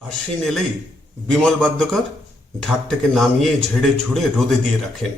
আশ্বিন এলেই বিমল বাদ্যকর ঢাকটাকে নামিয়ে ঝেড়ে ঝুড়ে রোদে দিয়ে রাখেন।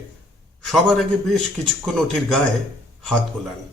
সবার আগে বেশ কিছুক্ষণ ওটির গায়ে হাত বোলান।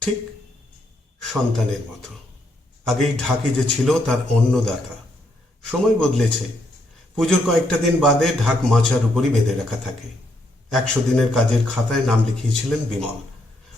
ঠিক সন্তানের মতো। আগেই ঢাকি যে ছিল তার অন্নদাতা। সময় বদলেছে। পুজোর কয়েকটা দিন বাদে ঢাক মাচার উপরই বেঁধে রাখা থাকে। একশো দিনের কাজের খাতায় নাম লিখিয়েছিলেন বিমল।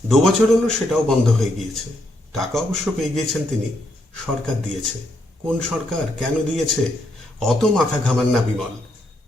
দু বছর হলো সেটাও বন্ধ হয়ে গিয়েছে। টাকা অবশ্য পেয়ে গিয়েছেন তিনি। সরকার দিয়েছে। কোন সরকার কেন দিয়েছে? অত মাথা ঘামান না বিমল।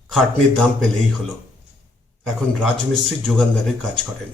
খাটনির দাম পেলেই হলো। এখন রাজমিস্ত্রির যোগানদারের কাজ করেন।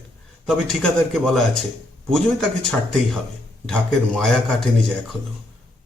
তবে ঠিকাদারকে বলা আছে, পুজোয় তাকে ছাড়তেই হবে। ঢাকের মায়া কাটেনি যে এখনও।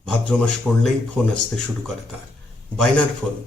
ভাদ্র মাস পড়লেই ফোন আসতে শুরু করে তার। বাইনার ফোন।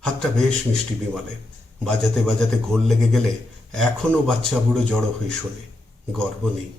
হাতটা বেশ মিষ্টি বিমলে বাজাতে বাজাতে ঘোর লেগে গেলে এখনও বাচ্চা বুড়ো জড়ো হয়ে শোনে। গর্ব নেই,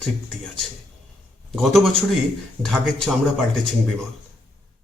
তৃপ্তি আছে। গত বছরই ঢাকের চামড়া পাল্টেছেন বিমল।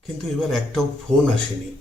কিন্তু এবার একটাও ফোন আসেনি।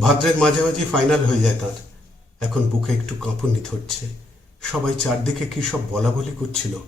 ভাদ্রের মাঝামাঝি ফাইনাল হয়ে যায় তার। এখন বুকে একটু কাঁপুনি ধরছে। সবাই চারদিকে কি সব বলা বলি করছিল?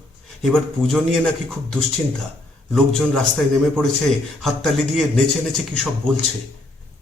এবার পুজো নিয়ে নাকি খুব দুশ্চিন্তা। লোকজন রাস্তায় নেমে পড়েছে, হাততালি দিয়ে নেচে নেচে কি সব বলছে?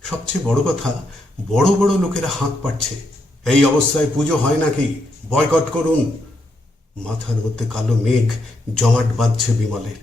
সবচেয়ে বড় কথা, বড় বড় লোকেরা হাঁক পাচ্ছে এই অবস্থায় পুজো হয় নাকি? বয়কট করুন। মাথার মধ্যে কালো মেঘ, জমাট বাঁধছে বিমলের।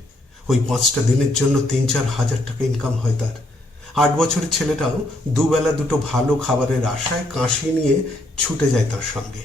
ওই পাঁচটা দিনের জন্য তিন চার হাজার টাকা ইনকাম হয় তার। আট বছরের ছেলেটাও দুবেলা দুটো ভালো খাবারের আশায় কাশি নিয়ে ছুটে যায় তার সঙ্গে।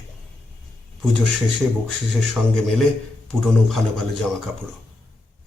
পুজোর শেষে, বকশিসের সঙ্গে মেলে পুরনো ভালো ভালো জামা কাপড়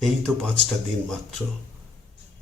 এই তো পাঁচটা দিন মাত্র।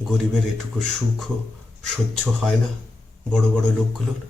গরিবের এটুকু সুখ সহ্য হয় না বড় বড় লোকগুলোর।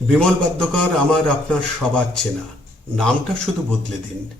বিমল বাদ্যকর আমার আপনার সবার চেনা। নামটা শুধু বদলে দিন।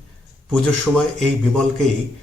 পুজোর সময় এই বিমলকেই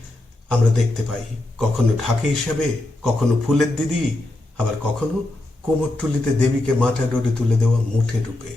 আমরা দেখতে পাই। কখনো ঢাকি হিসেবে, কখনো ফুলের দিদি আবার কখনো কোমরটুলিতে দেবীকে মাথা ডোরে তুলে দেওয়া মুঠে রূপে।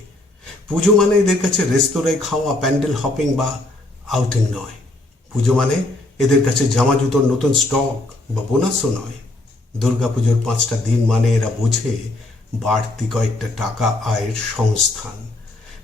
পুজো মানে এদের কাছে রেস্তোরাঁয় খাওয়া, প্যান্ডেল হপিং বা আউটিং নয়। পুজো মানে এদের কাছে জামা জুতোর নতুন স্টক বা বোনাসও নয়। দুর্গাপুজোর পাঁচটা দিন মানে এরা বোঝে বাড়তি কয়েকটা টাকা আয়ের সংস্থান।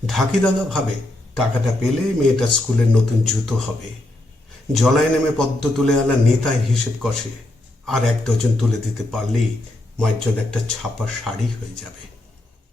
ঢাকি দাদা ভাবে টাকাটা পেলে মেয়েটা স্কুলের নতুন জুতো হবে। জলায় নেমে পদ্ম তুলে আনা নেতায় হিসেব কষে। আর এক ডজন তুলে দিতে পারলেই মায়ের জন্য একটা ছাপা শাড়ি হয়ে যাবে।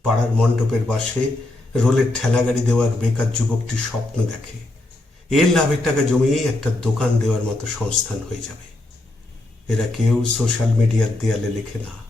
পাড়ার মণ্ডপের বাসে রোলের ঠেলাগাড়ি দেওয়ার বেকার যুবকটি স্বপ্ন দেখে। এর লাভের টাকা জমিয়েই একটা দোকান দেওয়ার মতো সংস্থান হয়ে যাবে। এরা কেউ সোশ্যাল মিডিয়ার দেয়ালে লেখে না।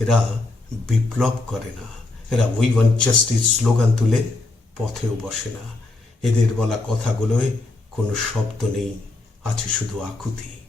এরা বিপ্লব করে না। এরা উই ওয়ান জাস্টিস স্লোগান তুলে পথেও বসে না। এদের বলা কথাগুলোয় কোনো শব্দ নেই। আছে শুধু আকুতি।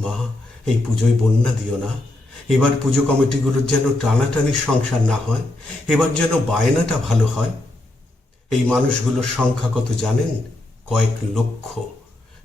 মা, এই পুজোয় বন্যা দিও না। এবার পুজো কমিটিগুলোর যেন টানাটানির সংসার না হয়, এবার যেন বায়নাটা ভালো হয়। এই মানুষগুলোর সংখ্যা কত জানেন? কয়েক লক্ষ।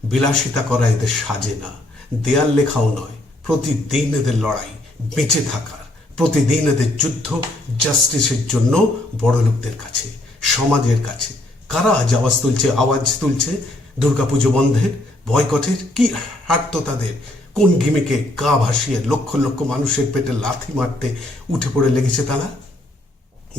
বিলাসিতা করা এদের সাজে না। দেয়াল লেখাও নয়। প্রতিদিন এদের লড়াই, বেঁচে থাকার। প্রতিদিন এদের যুদ্ধ জাস্টিসের জন্য বড় লোকদের কাছে, সমাজের কাছে। কারা আজ আওয়াজ তুলছে আওয়াজ তুলছে? দুর্গাপুজো বন্ধের বয়কটের কি হাঁটতো তাদের? কোন গিমিকে গা ভাসিয়ে লক্ষ লক্ষ মানুষের পেটে লাথি মারতে উঠে পড়ে লেগেছে তারা?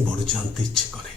বড় জানতে ইচ্ছে করে।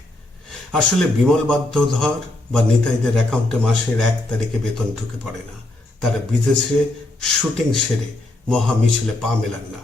আসলে বিমল বাদ্যধর বা নিতাইদের অ্যাকাউন্টে মাসের এক তারিখে বেতন ঢুকে পড়ে না। তারা বিদেশে শুটিং সেরে মহা মিছিলে পা মেলান না।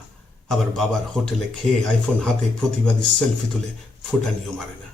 আবার বাবার হোটেলে খেয়ে আইফোন হাতে প্রতিবাদী সেলফি তুলে ফোটানিও মারে না।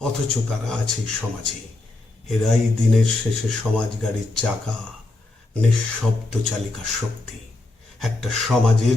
অথচ তারা আছে এই সমাজে এরাই দিনের শেষে সমাজ গাড়ির চাকা। নিঃশব্দ চালিকা শক্তি। একটা সমাজের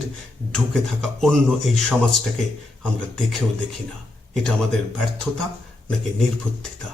ঢুকে থাকা অন্য এই সমাজটাকে আমরা দেখেও দেখি না। এটা আমাদের ব্যর্থতা নাকি নির্বুদ্ধিতা?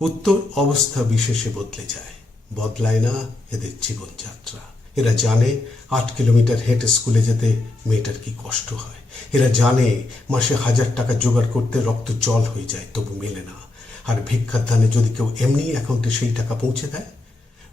উত্তর অবস্থা বিশেষে বদলে যায়। বদলায় না এদের জীবনযাত্রা। এরা জানে আট কিলোমিটার হেঁটে স্কুলে যেতে মেয়েটার কি কষ্ট হয়। এরা জানে মাসে হাজার টাকা জোগাড় করতে রক্ত জল হয়ে যায়, তবু মেলে না। আর ভিক্ষার দানে যদি কেউ এমনি অ্যাকাউন্টে সেই টাকা পৌঁছে দেয়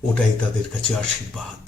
ওটাই তাদের কাছে আশীর্বাদ।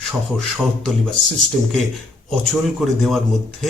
শহর শহরতলি বা সিস্টেমকে অচল করে দেওয়ার মধ্যে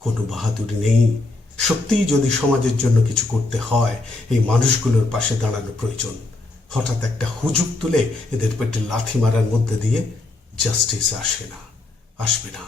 কোনো বাহাদুরি নেই। সত্যিই যদি সমাজের জন্য কিছু করতে হয়, এই মানুষগুলোর পাশে দাঁড়ানো প্রয়োজন। হঠাৎ একটা হুজুক তুলে এদের পেটে লাথি মারার মধ্যে দিয়ে জাস্টিস আসে না, আসবে না।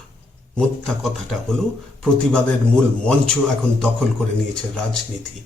মোদ্দা কথাটা হলো, প্রতিবাদের মূল মঞ্চ এখন দখল করে নিয়েছে রাজনীতি।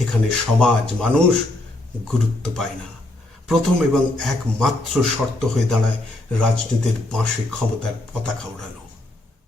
এখানে সমাজ, মানুষ গুরুত্ব পায় না। প্রথম এবং একমাত্র শর্ত হয়ে দাঁড়ায় রাজনীতির বাঁশে ক্ষমতার পতাকা উড়ানো।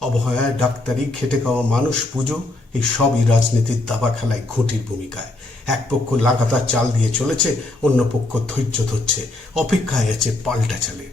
অবহেয়া ডাক্তারি, খেটে খাওয়া মানুষ, পুজো, এই সবই রাজনীতির দাবা খেলায় ঘটির ভূমিকায়। এক পক্ষ লাগাতার চাল দিয়ে চলেছে, অন্য পক্ষ ধৈর্য ধরছে, অপেক্ষায় আছে পাল্টা চালের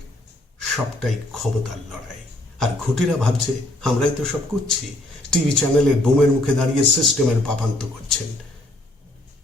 সবটাই ক্ষমতার লড়াই। আর ঘুটিরা ভাবছে, আমরাই তো সব করছি। টিভি চ্যানেলের বুমের মুখে দাঁড়িয়ে সিস্টেমের পাপান্ত করছেন।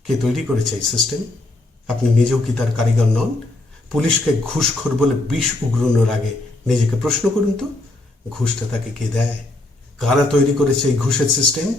কে তৈরি করেছে এই সিস্টেম? আপনি নিজেও কি তার কারিগর নন? পুলিশকে ঘুষখোর বলে বিষ উগ্রানোর আগে নিজেকে প্রশ্ন করুন তো। ঘুষটা তাকে কে দেয়? কারা তৈরি করেছে এই ঘুষের সিস্টেম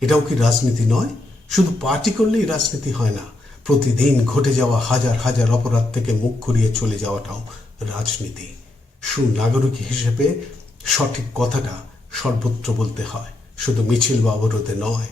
এটাও কি রাজনীতি নয়? শুধু পার্টি করলেই রাজনীতি হয় না। প্রতিদিন ঘটে যাওয়া হাজার হাজার অপরাধ থেকে মুখ ঘুরিয়ে চলে যাওয়াটাও রাজনীতি। সুনাগরিক হিসেবে সঠিক কথাটা সর্বত্র বলতে হয়। শুধু মিছিল বা অবরোধে নয়।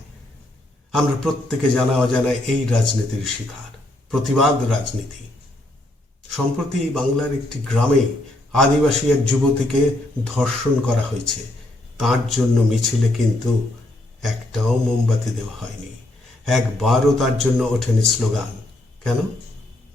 আমরা প্রত্যেকে জানা অজানা এই রাজনীতির শিকার। প্রতিবাদ রাজনীতি। সম্প্রতি বাংলার একটি গ্রামে আদিবাসী এক যুবতীকে ধর্ষণ করা হয়েছে। তার জন্য মিছিলে কিন্তু একটাও মোমবাতি দেওয়া হয়নি। একবারও তার জন্য ওঠেনি স্লোগান। কেন?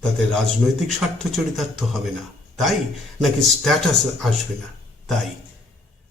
তাতে রাজনৈতিক স্বার্থ চরিতার্থ হবে না। তাই নাকি স্ট্যাটাস আসবে না? তাই।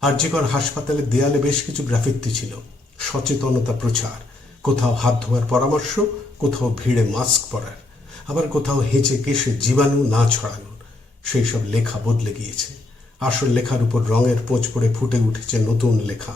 আরজিকর হাসপাতালের দেয়ালে বেশ কিছু গ্রাফিতি ছিল। সচেতনতা প্রচার। কোথাও হাত ধোয়ার পরামর্শ, কোথাও ভিড়ে মাস্ক পরার। আবার কোথাও হেঁচে কেশে জীবাণু না ছড়ানোর। সেই সব লেখা বদলে গিয়েছে। আসল লেখার উপর রঙের পোঁচ পড়ে ফুটে উঠেছে নতুন লেখা।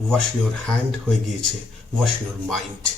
ওয়াশ ইয়োর হ্যান্ড হয়ে গিয়েছে। ওয়াশ ইয়োর মাইন্ড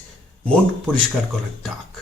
মন পরিষ্কার করার ডাক।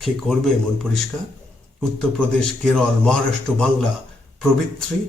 কে করবে মন পরিষ্কার? উত্তরপ্রদেশ, কেরল, মহারাষ্ট্র, বাংলা, প্রবৃত্তি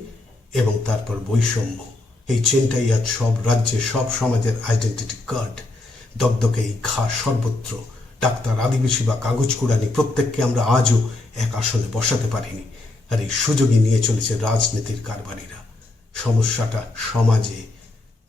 এবং তারপর বৈষম্য। এই চেনটাই আজ সব রাজ্যে, সব সমাজের আইডেন্টিটি কার্ড দগদগে এই ঘা সর্বত্র। ডাক্তার, আদিবাসী বা কাগজ কুড়ানি, প্রত্যেককে আমরা আজও এক আসনে বসাতে পারিনি। আর এই সুযোগই নিয়ে চলেছে রাজনীতির কারবারিরা। সমস্যাটা সমাজে,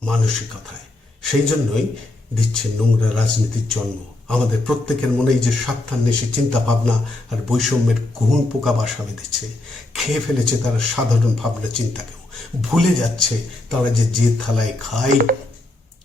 মানসিকতায়। সেই জন্যই দিচ্ছে নোংরা রাজনীতির জন্ম। আমাদের প্রত্যেকের মনেই যে স্বার্থান্বেষী চিন্তা ভাবনা আর বৈষম্যের গুণ পোকা বাসা বেঁধেছে। খেয়ে ফেলেছে তারা সাধারণ ভাবনা, চিন্তাকেও। ভুলে যাচ্ছে তারা যে যে থালায় খায়,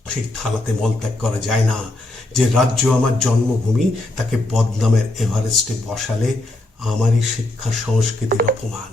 সেই থালাতে মলত্যাগ করা যায় না। যে রাজ্য আমার জন্মভূমি, তাকে বদনামের এভারেস্টে বসালে আমারই শিক্ষা সংস্কৃতির অপমান।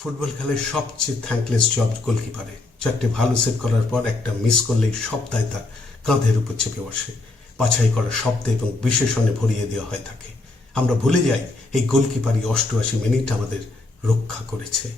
ফুটবল খেলায় সবচেয়ে থ্যাঙ্কলেস জব গোলকিপারে চারটে ভালো সেভ করার পর একটা মিস করলেই সব দায় তার কাঁধের উপর চেপে বসে। বাছাই করা শব্দে এবং বিশেষণে ভরিয়ে দেওয়া হয় তাকে আমরা ভুলে যাই, এই গোলকিপারই অষ্টআশি মিনিট আমাদের রক্ষা করেছে।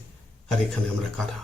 আর এখানে আমরা কারা?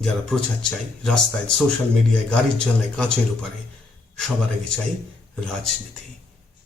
যারা প্রচার চাই, রাস্তায় সোশ্যাল মিডিয়ায় গাড়ির জানলায়, কাঁচের উপরে, সবার আগে চাই রাজনীতি।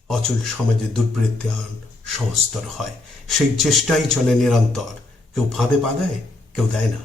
অচল সমাজে দুর্বৃত্তায়ন সংস্তর হয়। সেই চেষ্টাই চলে নিরন্তর। কেউ ফাঁদে পা দেয়, কেউ দেয় না।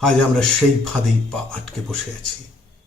আজ আমরা সেই ফাঁদেই পা আটকে বসে আছি।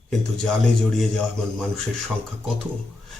কিন্তু জালে জড়িয়ে যাওয়া এমন মানুষের সংখ্যা কত?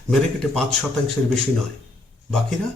মেরে কেটে পাঁচ শতাংশের বেশি নয়। বাকিরা?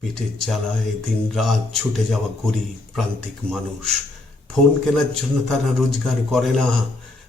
পেটের জ্বালায় দিন রাত ছুটে যাওয়া গরিব, প্রান্তিক মানুষ। ফোন কেনার জন্য তারা রোজগার করে না।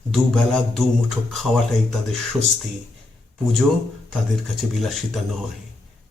দুবেলা দু মুঠো খাওয়াটাই তাদের স্বস্তি। পুজো তাদের কাছে বিলাসিতা নয়।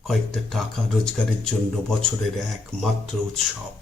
কয়েকটা টাকা রোজগারের জন্য বছরের একমাত্র উৎসব।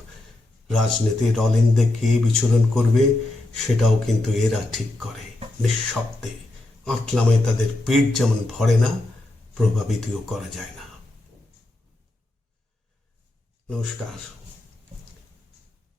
রাজনীতির অলিন্দে কে বিচরণ করবে, সেটাও কিন্তু এরা ঠিক করে, নিঃশব্দে। আঁটলামে তাদের পেট যেমন ভরে না, প্রভাবিতও করা যায় না। নমস্কার।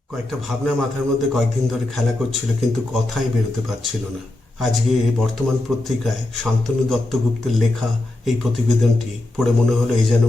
কয়েকটা ভাবনা মাথার মধ্যে কয়েকদিন ধরে খেলা করছিল, কিন্তু কথাই বেরোতে পারছিল না। আজকে বর্তমান পত্রিকায় শান্তনু দত্তগুপ্তের লেখা এই প্রতিবেদনটি পড়ে মনে হলো এই যেন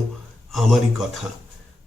আমারই কথা।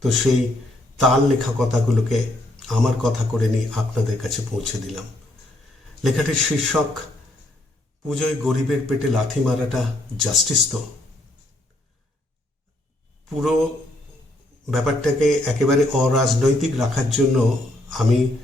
তো সেই তার লেখা কথাগুলোকে আমার কথা করে নিয়ে আপনাদের কাছে পৌঁছে দিলাম। লেখাটির শীর্ষক, পুজোয় গরিবের পেটে লাথি মারাটা জাস্টিস তো? পুরো ব্যাপারটাকে একেবারে অরাজনৈতিক রাখার জন্য আমি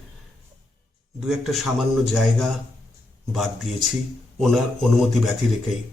দু একটা সামান্য জায়গা বাদ দিয়েছি। ওনার অনুমতি ব্যতি রেখেই।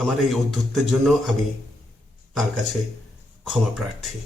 আমার এই অধ্যত্বের জন্য আমি তার কাছে ক্ষমা প্রার্থী।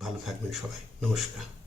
ভালো থাকবেন সবাই। নমস্কার।